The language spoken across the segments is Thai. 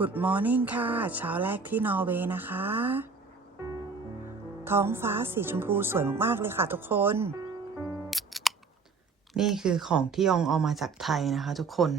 Good Morning ค่ะ เช้าแรกที่นอร์เวย์นะคะ ท้องฟ้าสีชมพูสวยมาก ๆ เลยค่ะทุกคน นี่คือของที่ยองเอามาจากไทยนะคะทุกคน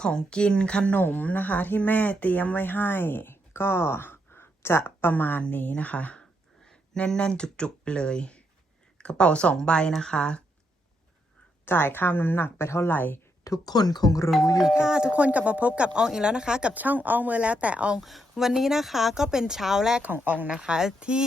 ของกินขนมนะคะที่แม่เตรียมไว้ให้ ก็จะประมาณนี้นะคะ แน่น ๆ จุก ๆ เลย กระเป๋าสองใบนะคะ จ่ายข้ามน้ำหนักไปเท่าไหร่ ทุกคนคงรู้อยู่ค่ะทุกคนกลับมาพบกับอองอีกแล้วนะคะ กับช่องอองเมื่อแล้วแต่อองวันนี้นะคะก็เป็นเช้าแรกของอองนะคะ ที่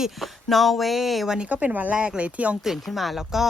นอร์เวย์วันนี้ก็เป็นวันแรกเลยที่อองตื่นขึ้นมา แล้วก็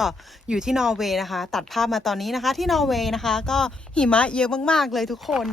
อยู่ที่นอร์เวย์นะคะ ตัดภาพมาตอนนี้นะคะ ที่นอร์เวย์นะคะ ก็หิมะเยอะมากๆเลยทุกคน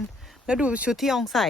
แล้วดูชุดที่อองใส่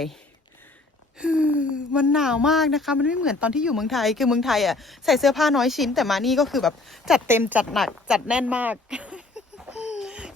มันหนาวมากนะคะ มันไม่เหมือนตอนที่อยู่เมืองไทย คือเมืองไทยอะใส่เสื้อผ้าน้อยชิ้น แต่มานี่ก็คือแบบจัดเต็มจัดหนักจัดแน่นมาก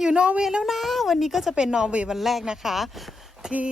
อยู่นอร์เวย์แล้วนะ วันนี้ก็จะเป็นนอร์เวย์วันแรกนะคะ ที่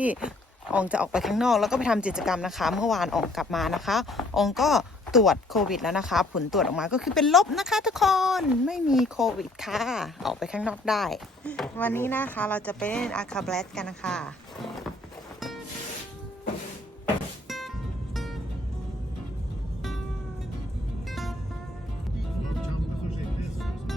อองจะออกไปข้างนอกแล้วก็ไปทำกิจกรรมนะคะ เมื่อวานอองกลับมานะคะอองก็ตรวจโควิดแล้วนะคะ ผลตรวจออกมาก็คือเป็นลบนะคะ ทุกคนไม่มีโควิดค่ะ ออกไปข้างนอกได้ วันนี้นะคะเราจะไปเล่นอาคาเบลสกันนะคะ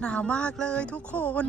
หนาวมากเลยทุกคน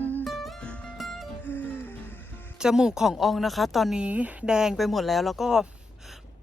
จมูกของอองนะคะ ตอนนี้แดงไปหมดแล้วแล้วก็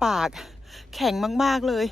ปากแข็งมาก ๆเลย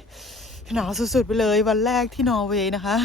หนาวสุดๆไปเลยวันแรกที่นอร์เวย์นะคะ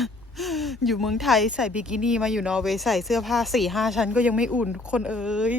อยู่เมืองไทยใส่บิกินี่มาอยู่นอร์เวย์ใส่เสื้อผ้าสี่ห้าชั้นก็ยังไม่อุ่นทุกคนเอ้ย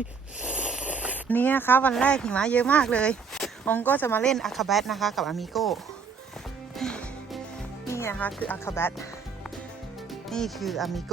นี่นะคะวันแรกหิมะเยอะมากเลยอองก็จะมาเล่นอะคาแบทนะคะ กับอามิโก้ นี่นะคะคืออะคาแบท นี่คืออามิโก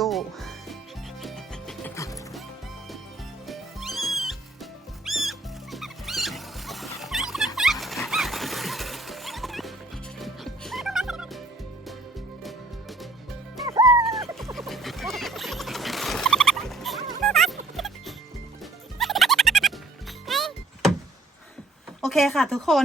โอเคค่ะทุกคน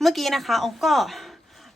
เมื่อกี้นะคะองก็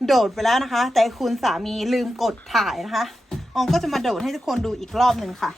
โดดไปแล้วนะคะ แต่คุณสามีลืมกดถ่ายนะคะ องก็จะมาโดดให้ทุกคนดูอีกรอบหนึ่งค่ะ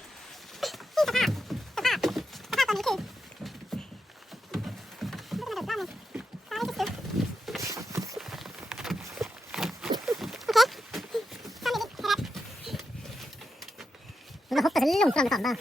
なんかほっとするのもつまんでたんだ。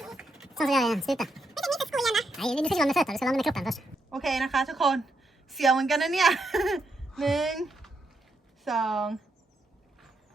そうそうやや、してた。はい、で、見せしまめされたら、そのままクロッパンだし。โอเคนะคะ ทุกคน เสียวเหมือนกันนะเนี่ย หนึ่ง สอง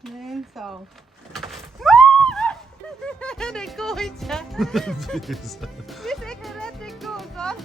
หนึ่ง สอง det går ikke. Hvis jeg kan redde det går sånn.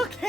OK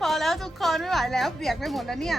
พอแล้วทุกคนไม่ไหวแล้วเปียกไปหมดแล้วเนี่ย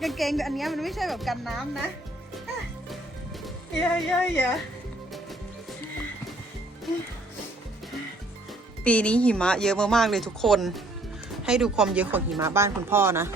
กางเกงอันเนี้ยมันไม่ใช่แบบกันน้ำนะเยอะเยอะเยอะปีนี้หิมะเยอะมากๆเลยทุกคน ให้ดูความเยอะของหิมะบ้านคุณพ่อนะ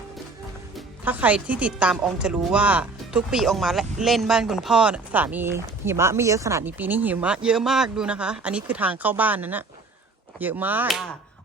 ถ้าใครที่ติดตามองจะรู้ว่าทุกปีองมาเล่นบ้านคุณพ่อสามีหิมะไม่เยอะขนาดนี้ปีนี้หิมะ เยอะมากดูนะคะ อันนี้คือทางเข้าบ้านนั้นนะเยอะมาก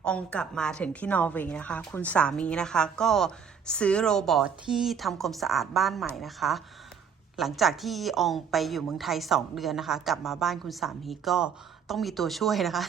องกลับมาถึงที่นอร์เวย์นะคะ คุณสามีนะคะ ก็ซื้อโรบอทที่ทำความสะอาดบ้านใหม่นะคะ หลังจากที่อองไปอยู่เมืองไทย 2 เดือนนะคะ กลับมาบ้านคุณสามีก็ต้องมีตัวช่วยนะคะ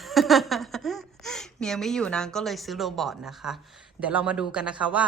เมียไม่อยู่นางก็เลยซื้อโรบอทนะคะ เดี๋ยวเรามาดูกันนะคะว่า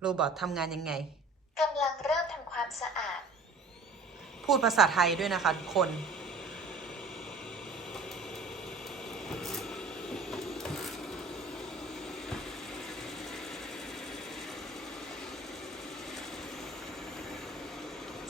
โรบอททำงานยังไงกำลังเริ่มทำความสะอาด พูดภาษาไทยด้วยนะคะทุกคน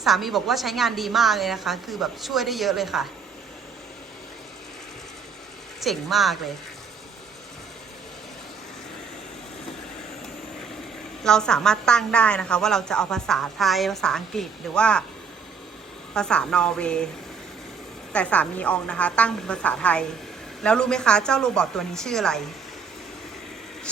สามีบอกว่าใช้งานดีมากเลยนะคะ คือแบบช่วยได้เยอะเลยค่ะ เจ๋งมากเลย เราสามารถตั้งได้นะคะ ว่าเราจะเอาภาษาไทยภาษาอังกฤษหรือว่าภาษานอร์เวย์แต่สามีอองนะคะ ตั้งเป็นภาษาไทย แล้วรู้ไหมคะ เจ้าโรบอทตัวนี้ชื่ออะไร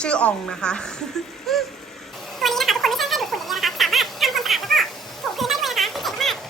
ชื่ออองนะคะ ตัวนี้นะคะทุกคนไม่ใช่แค่ดูดฝุ่นอย่างเดียวนะคะ สามารถทำความสะอาดแล้วก็ถูพื้นได้ด้วยน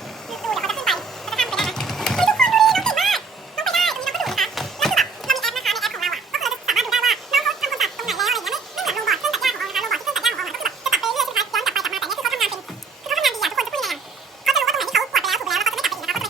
ะคะคือ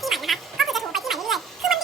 เจ๋งมากดูเดี๋ยวเขาจะขึ้นไปแล้วจะทำ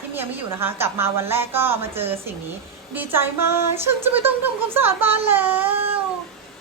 เป็นี้อยู่นะคะ กลับมาวันแรกก็มาเจอสิ่งนี้ ดีใจมาก ฉันจะไม่ต้องทำความสะอาดบ้านแล้ว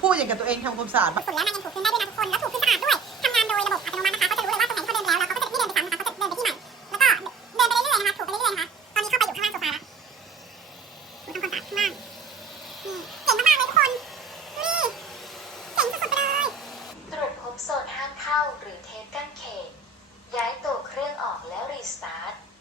พูดอย่างกับตัวเองทำความสะอาดบ้าน ฝุ่นแล้วมันยังถูขึ้นได้ด้วยนะทุกคน แล้วถูขึ้นสะอาดด้วย ทำงานโดยระบบอัตโนมัตินะคะก็จะ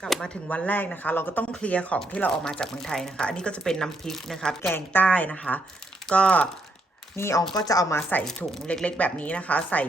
กลับมาถึงวันแรกนะคะ เราก็ต้องเคลียร์ของที่เราเอามาจากเมืองไทยนะคะ อันนี้ก็จะเป็นน้ำพริกนะคะ แกงใต้นะคะ ก็นี่อองก็จะเอามาใส่ถุงเล็กๆ แบบนี้นะคะ ใส่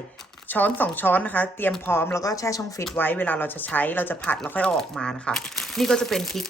ช้อนสองช้อนนะคะ เตรียมพร้อมแล้วก็แช่ช่องฟิตไว้เวลาเราจะใช้เราจะผัดแล้วค่อยออกมานะคะ นี่ก็จะเป็นพริก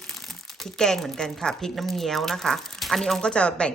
พริกแกงเหมือนกันค่ะพริกน้ำเงี้ยวนะคะ อันนี้อองก็จะแบ่ง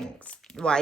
ไว้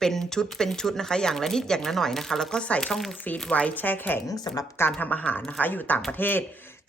เป็นชุดเป็นชุดนะคะ อย่างละนิดอย่างละหน่อยนะคะ แล้วก็ใส่ช่องฟีดไว้แช่แข็งสำหรับการทำอาหารนะคะ อยู่ต่างประเทศ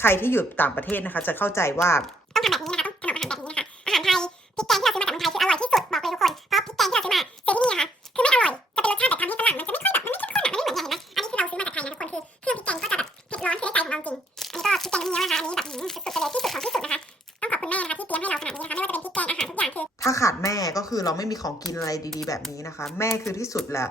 ใครที่อยู่ต่างประเทศนะคะ จะเข้าใจว่าต้องทำแบบนี้นะคะต้องถนอมอาหารแบบนี้นะคะอาหารไทยพริกแกงที่เราซื้อมาจากเมืองไทยคืออร่อยที่สุดบอกเลยทุกคนเพราะพริกแกงที่เราซื้อมาซื้อที่นี่นะคะคือไม่อร่อยจะเป็นรสชาติแบบทำที่ฝรั่งมันจะไม่ค่อยแบบมันไม่เข้มข้นอะมันไม่เหมือนอย่างเห็นไหมอันนี้คือเราซื้อมาจากไทยนะทุกคนคือเครื่องพริกแกงก็จะแบบเผ็ดร้อนคือได้ใจของเราจริงอันนี้ก็พริกแกงเนี้ยนะคะอันนี้แบบสุดๆไปเลยที่สุดของที่สุดนะคะต้องขอบคุณแม่นะคะที่เตรียมให้เราขนาดนี้นะคะไม่ว่าจะเป็นพริกแกงอาหารทุกอย่างคือถ้าขาดแม่ก็คือเราไม่มีของกินอะไรดี ๆ แบบนี้นะคะ แม่คือที่สุดแหละ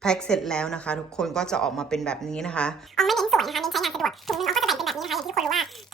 แพ็คเสร็จแล้วนะคะ ทุกคนก็จะออกมาเป็นแบบนี้นะคะออไม่เน้นสวยนะคะเน้นใช้งานสะดวกถุงนึงออก็จะ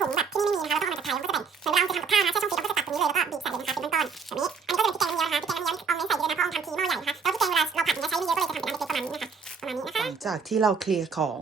ถุงแบบที่นี่ไม่มีนะคะแล้วก็เอามาจากไทยอองก็จะแบ่งเหมือนเวลาเราจะทำกับข้าวนะแช่ช่องฟรีซอองก็จะตัดตรงนี้เลยแล้วก็บีบใส่เลยนะคะเป็นต้นๆแบบนี้อันนี้ก็จะเป็นพริกแกงเนื้อนะคะพริกแกงเนื้ออองเน้นใส่เยอะนะเพราะอองทำทีหม้อใหญ่นะคะแล้วพริกแกงเวลาเราผัดเนี่ยใช้ไม่เยอะก็เลยจะทำเป็นอันเล็กๆประมาณนี้นะคะประมาณนี้นะคะหลังจากที่เราเคลียร์ของ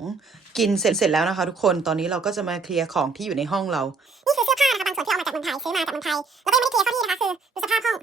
กินเสร็จเสร็จแล้วนะคะ ทุกคนตอนนี้เราก็จะมาเคลียร์ของที่อยู่ในห้องเรา นี่คือเสื้อผ้านะคะบางส่วนที่เอามาจากเมืองไทยซื้อมาจากเมืองไทยแล้วก็ยังไม่ได้เคลียร์เข้าที่นะคะคือดูสภาพห้อง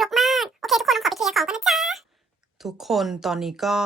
รกมากโอเคทุกคนลองขอไปเคลียร์ของกันนะจ๊ะทุกคนตอนนี้ก็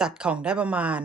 จัดของได้ประมาณ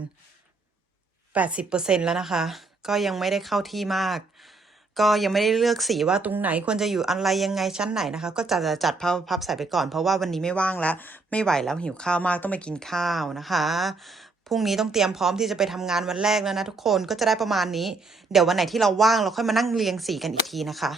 80%แล้วนะคะ ก็ยังไม่ได้เข้าที่มาก ก็ยังไม่ได้เลือกสีว่าตรงไหนควรจะอยู่อะไรยังไงชั้นไหนนะคะ ก็จัดจัดพับพับใส่ไปก่อนเพราะว่าวันนี้ไม่ว่างแล้ว ไม่ไหวแล้วหิวข้าวมากต้องไปกินข้าวนะคะพรุ่งนี้ต้องเตรียมพร้อมที่จะไปทำงานวันแรกแล้วนะทุกคนก็จะได้ประมาณนี้ เดี๋ยววันไหนที่เราว่างเราค่อยมานั่งเรียงสีกันอีกทีนะคะ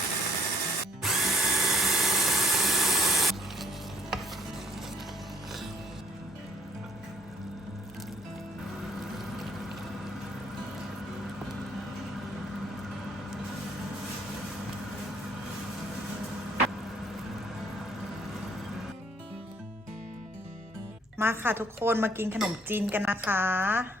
มาค่ะทุกคนมากินขนมจีนกันนะคะ